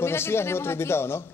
pero mira que Conocías a tenemos nuestro aquí. invitado, ¿no?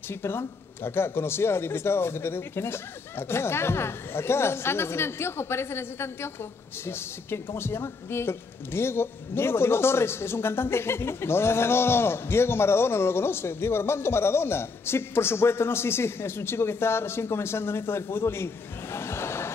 Sí, perdón. Acá, ¿conocías al invitado que tenemos? ¿Quién es? Acá. Acá. Acá. No, anda sin anteojos, parece, necesita anteojos. Sí, sí, ¿quién- ¿Cómo se llama? Die- Pero Diego, no Diego, lo Diego. Torres, ¿es un cantante argentino? No, no, no, no, no, no. Diego Maradona no lo conoce. Diego Armando Maradona. Sí, por supuesto, no, sí, sí. Es un chico que está recién comenzando en esto del fútbol y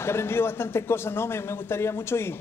que ha aprendido bastantes cosas, ¿no? Me, me gustaría mucho y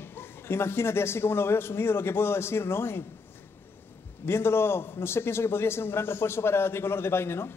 imagínate, así como lo veo, es un ídolo que puedo decir, ¿no? Y viéndolo, no sé, pienso que podría ser un gran refuerzo para Tricolor de Paine, ¿no?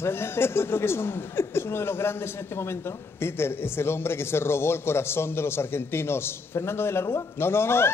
Realmente creo que es, un- es uno de los grandes en este momento, ¿no? Peter es el hombre que se robó el corazón de los argentinos. Fernando de la Rúa. No, no, no. Por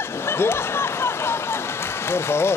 favor.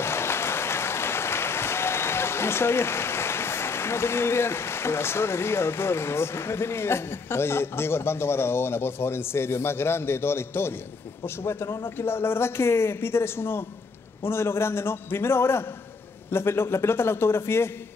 No sabía. No tenía idea. Corazón, el hígado, todo. ¿no? No tenía idea. Oye, Diego Armando Maradona, por favor, en serio, el más grande de toda la historia. Por supuesto, no, no, que la, la verdad es que Peter es uno, uno de los grandes, ¿no? Primero ahora, la, la pelota la autografié.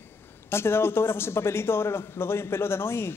Antes daba autógrafos en papelito, ahora los los doy en pelota, ¿no? Y,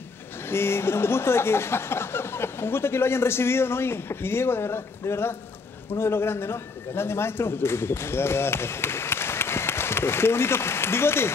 y un gusto de que un gusto que lo hayan recibido, ¿no? Y, y Diego, de verdad, de verdad, uno de los grandes, ¿no? Grande maestro. Qué bonito. Bigote.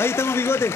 Ahí estamos, bigote.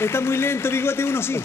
Está muy lento, bigote uno, sí.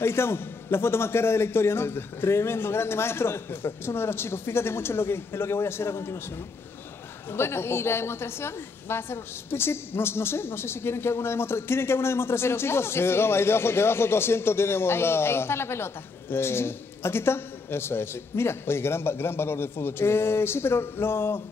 Ahí estamos. La foto más cara de la historia, ¿no? Tremendo, grande maestro. Es uno de los chicos. Fíjate mucho en lo que, en lo que voy a hacer a continuación, ¿no? Bueno, ¿y la demostración? Va a ser... Sí, no, no sé, no sé si quieren que haga una demostración. ¿Quieren que haga una demostración, Pero chicos? claro Sí, que sí. vamos, ahí debajo, debajo de tu asiento tenemos Ahí, la... ahí está la pelota. eh, Aquí está. Eso es. Mira. Oye, gran, gran valor del fútbol chileno. Eh, sí, pero lo,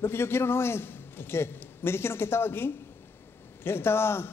lo que yo quiero no es. ¿Qué? Me dijeron que estaba aquí. Que ¿Quién? estaba.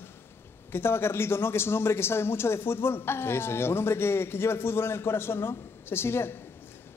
Que estaba Carlitos, ¿no? Que es un hombre que sabe mucho de fútbol. Sí, señor. Un hombre que, que lleva el fútbol en el corazón, ¿no? Cecilia.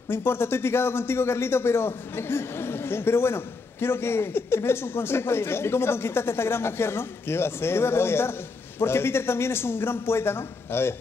No importa, estoy picado contigo, Carlito, pero. Pero bueno, quiero que, que me des un consejo de, de cómo conquistaste a esta gran mujer, ¿no? ¿Qué va a hacer? Te voy a preguntar. Oiga, Porque a. Peter también es un gran poeta, ¿no? A ver.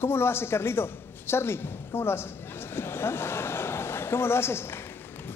¿Cómo lo haces, Carlito? Charlie, ¿cómo lo haces? ¿Ah? ¿Cómo lo haces?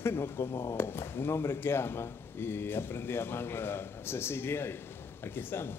Bueno, como un hombre que ama y aprendí a amar a Cecilia y aquí estamos.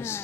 Es-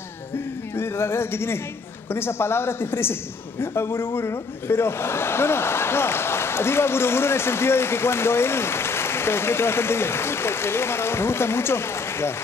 La verdad es que tiene, con esas palabras te parece a Guruguru, ¿no? Pero, no, no, no. Digo a Guruguru en el sentido de que cuando él... Te hecho bastante bien. Me gusta mucho.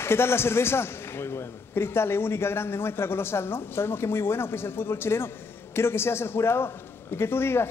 ¿Qué tal la cerveza? Muy bueno. Cristal es única, grande, nuestra, colosal, ¿no? Sabemos que es muy buena, auspicia el fútbol chileno. Quiero que seas el jurado y que tú digas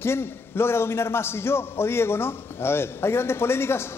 quién logra dominar más, si yo o Diego, ¿no? A ver. Hay grandes polémicas.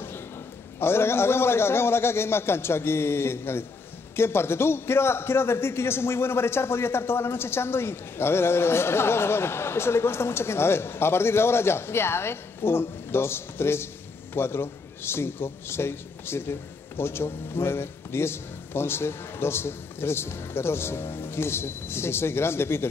A ver, acá- hagámosla acá, hagámosla acá, que hay más cancha aquí. Carlito. ¿Quién parte? ¿Tú? Quiero, quiero advertir que yo soy muy bueno para echar, podría estar toda la noche echando y A ver, a ver, a ver, a ver, vamos, vamos. eso le consta a mucha gente. A ver, a partir de ahora ya. Ya, a ver. Un, dos, tres, cuatro, cinco, seis, siete, ocho, nueve, diez, once, doce, trece, catorce, quince, dieciséis. Grande, Peter.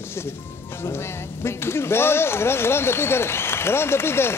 Ve, gran- grande, Peter. Grande, Peter.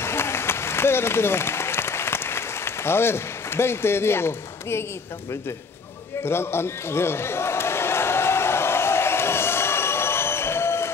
Pégale un tiro más. A ver, 20, Diego. Ya, Dieguito. 20. Pero an- an- Diego.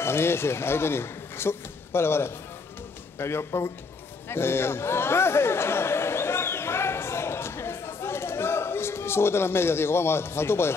A mí ese, ahí tenés. Su- para, para. Eh, súbete las medias, Diego. Vamos a ver. A tu poder.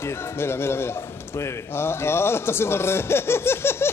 7, Mira, mira, mira. 9, Ah, ahora está haciendo al revés.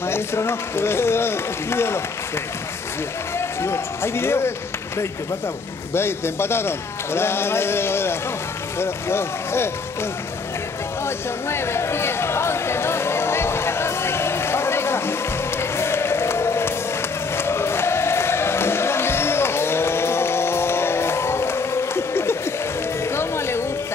Maestro, no. Míralo. 18. ¿Hay video? 20, matamos. 20, empataron. Grande, Diego, mira. Mira, mira. Eh, eh.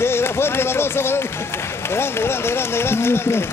Qué gra- fuerte para él. Grande, grande, grande, grande, grande.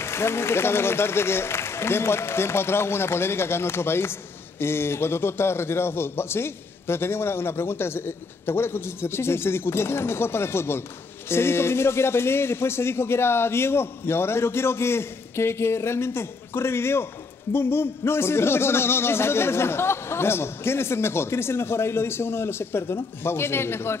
Realmente Déjame contarte que tiempo, atrás hubo una polémica acá en nuestro país y cuando tú estabas retirado. ¿Sí? Pero teníamos una, una pregunta. eh, ¿Te acuerdas que se, Sí, se- sí. se discutía quién era mejor para el fútbol? Se Eh, dijo primero que era Pelé, después se dijo que era Diego. ¿Y ahora? Pero quiero que, que, que realmente corre video. Boom, boom. No, ese es no, otro no, no, no, Ese es nada otro que ver, persona. no, no. Veamos, ¿quién es el mejor? ¿Quién es el mejor? Ahí lo dice uno de los expertos, ¿no? Vamos ¿Quién es el mejor?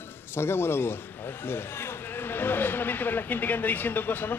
Salgamos de la duda. Mira. solamente para la gente que anda diciendo cosas, ¿no?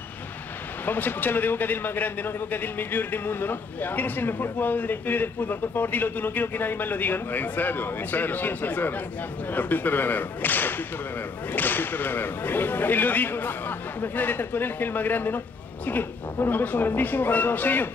Vamos a escucharlo de boca del más grande, ¿no? De boca del mejor del mundo, ¿no? ¿Quién es el mejor jugador de la historia del fútbol? Por favor, dilo tú, no quiero que nadie más lo diga, ¿no? En serio, en serio, sí, en serio. Es Peter Venero, es Peter Venero, es Peter Venero. Él lo dijo, ¿no? Imagínate estar con él, que es el más grande, ¿no? Así que, bueno, un beso grandísimo para todos ellos.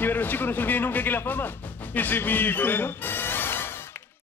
Y para los chicos no se olviden nunca que la fama es efímera, ¿no?